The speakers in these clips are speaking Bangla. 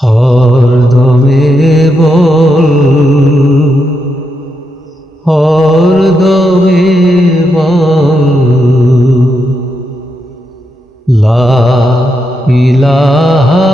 হরদমে বল হরদমে বল। লা ইলাহা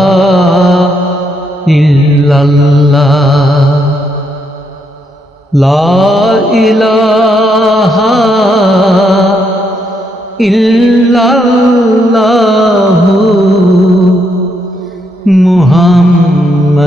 ইল্লাল্লাহ লা ইলাহা ইল্লাল্লাহু।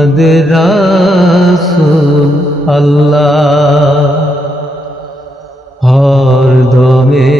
মুহাম্মদ রাসূল আল্লাহ। হর দমে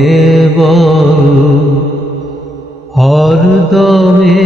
বল হর দমে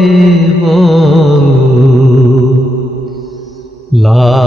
বল। লা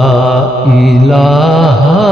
ইলাহা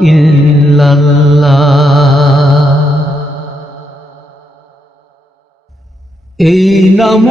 ইল্লাল্লাহ। এই নাম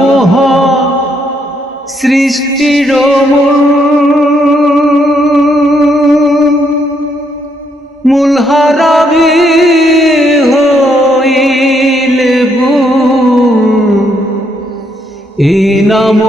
সৃষ্টির মূল মূল হারাবি। এই নাম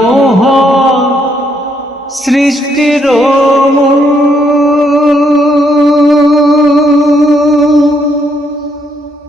সৃষ্টির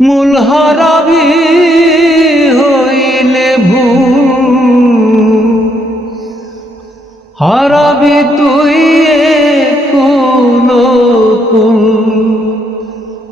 মূল হারাবি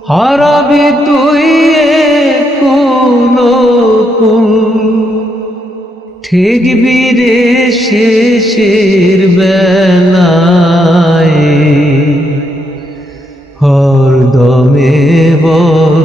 হারাবি তুই ঠেকবি রে শেষের বেলায়। হরদমে বল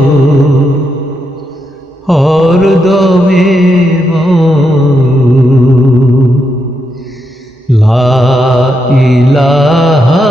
হরদমে লা ইলাহা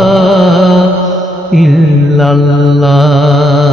ইল্লাল্লাহ।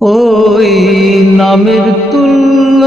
ওই নামের তুল্য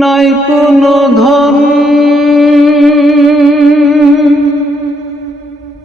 নাই কোনো ধন।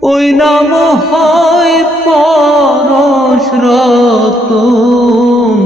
ওই নাম হয় পরশ রতন।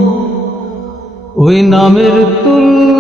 ওই নামের তুল্য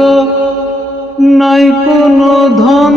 নাই কোনো ধন।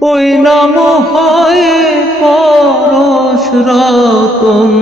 ওই নাম হয় রতন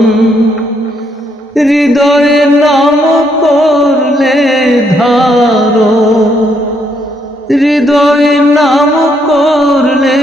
হৃদয়ে নাম করলে ধারো। হৃদয়ে নাম করলে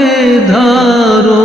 ধারো।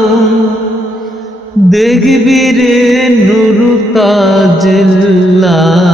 দেখবি রে নুরুতা তাজিল্লা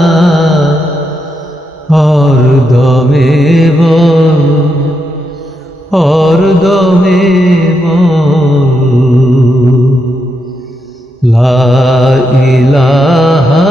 ইলাহা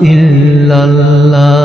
ইল্লাল্লাহ।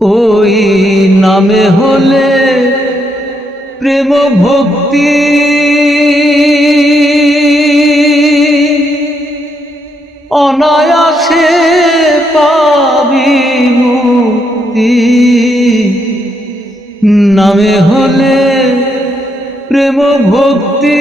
ওই নামে হলে প্রেম ভক্তি। অনায়াসে পাবি মুক্তি। নামে হলে প্রেম ভক্তি।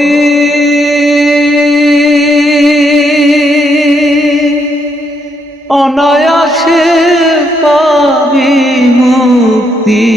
অনায়াসে পাবি মুক্তি।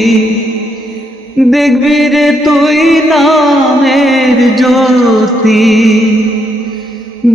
দেখবি রে তুই নামের জ্যোতি।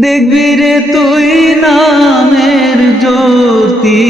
দেখবি রে তুই নামের জ্যোতি।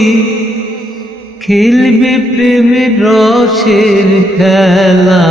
খেলবি প্রেমের রসের খেলা।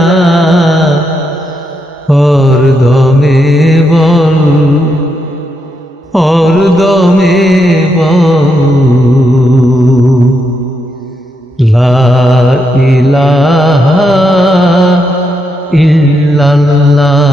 হর দমে বল হর দমে বল। লা ইলাহা ইল্লাল্লাহ।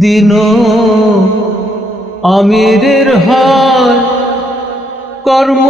দিন আমিরের হয় কর্ম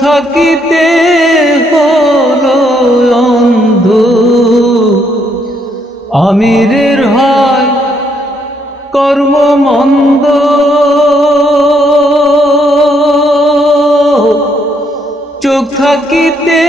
থাকিতে হলো অন্ধ। আমিরের হয় কর্ম মন্দ। চোখ থাকিতে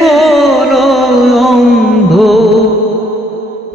হলো অন্ধ।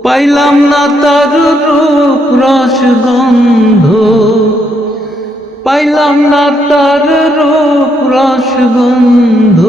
পাইলাম না তার রূপ রসগন্ধ। পাইলাম না তার রূপ রসগন্ধ।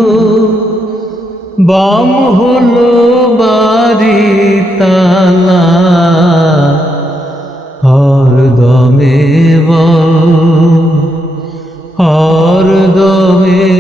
বাম হলো বাড়ি তালা, হর দমে হর দমে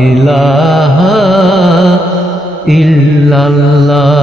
ইলাহা ইল্লাল্লাহ।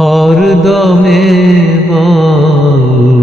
হর দমে বল।